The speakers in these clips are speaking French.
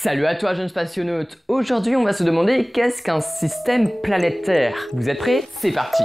Salut à toi jeune spationaute Aujourd'hui on va se demander qu'est-ce qu'un système planétaire. Vous êtes prêts? C'est parti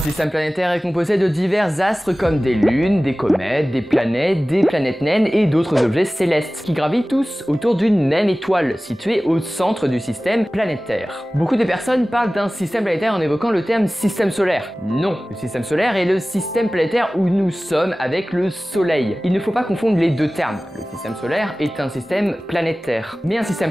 Un système planétaire est composé de divers astres comme des lunes, des comètes, des planètes, des planètes naines et d'autres objets célestes qui gravitent tous autour d'une même étoile située au centre du système planétaire. Beaucoup de personnes parlent d'un système planétaire en évoquant le terme système solaire. Non, le système solaire est le système planétaire où nous sommes avec le Soleil. Il ne faut pas confondre les deux termes. Le système solaire est un système planétaire. Mais un système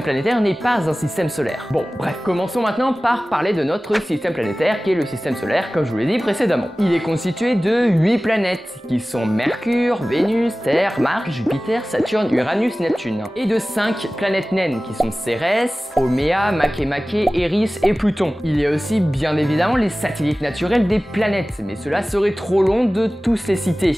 planétaire n'est pas un système solaire. Bon, bref, commençons maintenant par parler de notre système planétaire qui est le système solaire, comme je vous l'ai dit précédemment. Il est constitué de 8 planètes qui sont Mercure, Vénus, Terre, Mars, Jupiter, Saturne, Uranus, Neptune. Et de 5 planètes naines qui sont Cérès, Oméa, Makemake, Eris et Pluton. Il y a aussi bien évidemment les satellites naturels des planètes, mais cela serait trop long de tous les citer.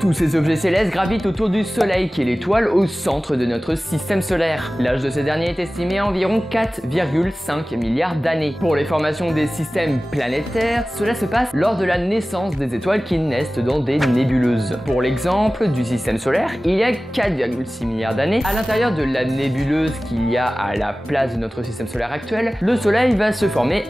Tous ces objets célestes gravitent autour du Soleil qui est l'étoile au centre de notre système solaire. L'âge de ces derniers est estimé à environ 4,5 milliards d'années. Pour les formations des systèmes planétaires, cela se passe lors de la naissance des étoiles qui naissent dans des nébuleuses. Pour l'exemple du système solaire, il y a 4,6 milliards d'années, à l'intérieur de la nébuleuse qu'il y a à la place de notre système solaire actuel, le Soleil va se former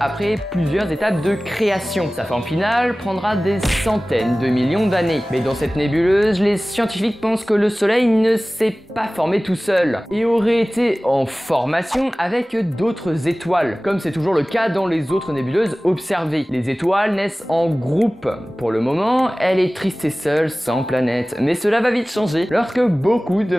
après plusieurs étapes de création. Sa forme finale prendra des centaines de millions d'années. Mais dans cette nébuleuse, les scientifiques pensent que le Soleil ne s'est pas formé tout seul et aurait été en formation avec d'autres étoiles, comme c'est toujours le cas dans les autres nébuleuses observées. Les étoiles naissent en groupe. Pour le moment, elle est triste et seule, sans planète. Mais cela va vite changer lorsque beaucoup de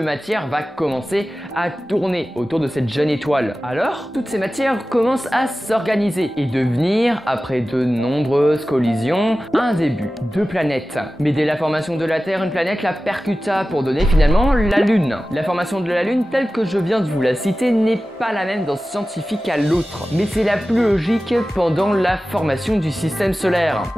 matière va commencer à tourner autour de cette jeune étoile. Alors, toutes ces matières commencent à s'organiser et devenir, après de nombreuses collisions, un début de planète. Mais dès la formation de la Terre, une planète la percuta pour donner finalement la Lune. La formation de la Lune, telle que je viens de vous la citer, n'est pas la même d'un scientifique à l'autre. Mais c'est la plus logique pendant la formation du système solaire.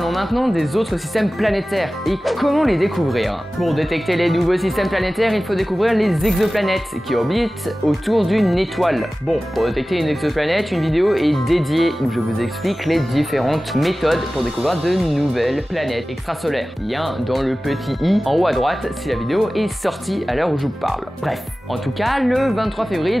Parlons maintenant des autres systèmes planétaires et comment les découvrir? Pour détecter les nouveaux systèmes planétaires, il faut découvrir les exoplanètes qui orbitent autour d'une étoile. Bon, pour détecter une exoplanète, une vidéo est dédiée où je vous explique les différentes méthodes pour découvrir de nouvelles planètes extrasolaires. Lien dans le petit i en haut à droite si la vidéo est sortie à l'heure où je vous parle. Bref, en tout cas, le 23 février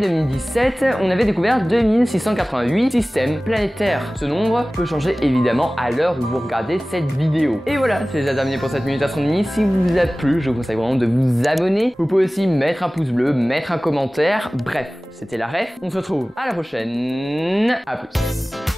2017, on avait découvert 2688 systèmes planétaires. Ce nombre peut changer évidemment à l'heure où vous regardez cette vidéo. Et voilà, c'est déjà terminé pour cette minute astronomie. Si vous a plu, je vous conseille vraiment de vous abonner. Vous pouvez aussi mettre un pouce bleu, mettre un commentaire. Bref, c'était la ref. On se retrouve à la prochaine. A plus.